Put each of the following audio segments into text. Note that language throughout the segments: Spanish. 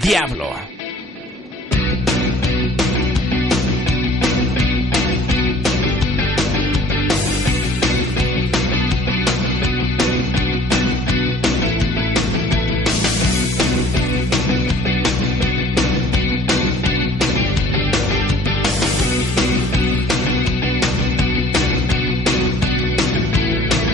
Diablo.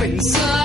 Pensar.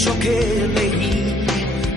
mucho que leí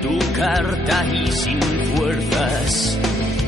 tu carta y sin fuerzas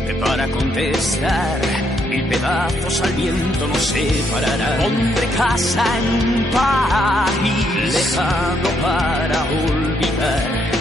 eh, para contestar. Mil pedazos al viento nos separarán. Hombre, casa en un país lejano para olvidar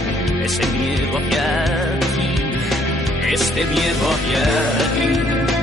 ese miedo hacia ti, este miedo hacia ti.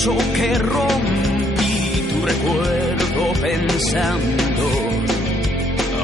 pecho que rompí tu recuerdo pensando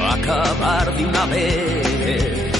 acabar de una vez.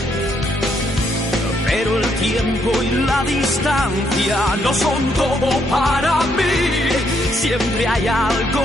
Pero el tiempo y la distancia no son todo para mí. Siempre hay algo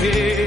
que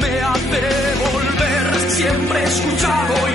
me hace volver. Siempre he escuchado y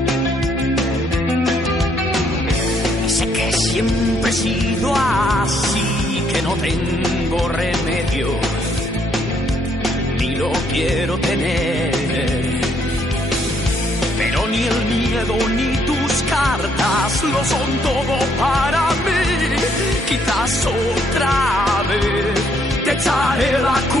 here I come.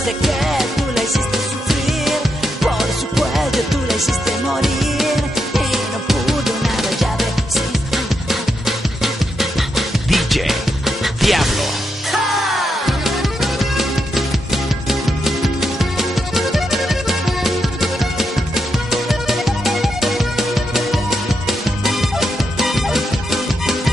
se queda.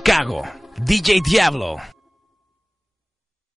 Chicago, DJ Diablo.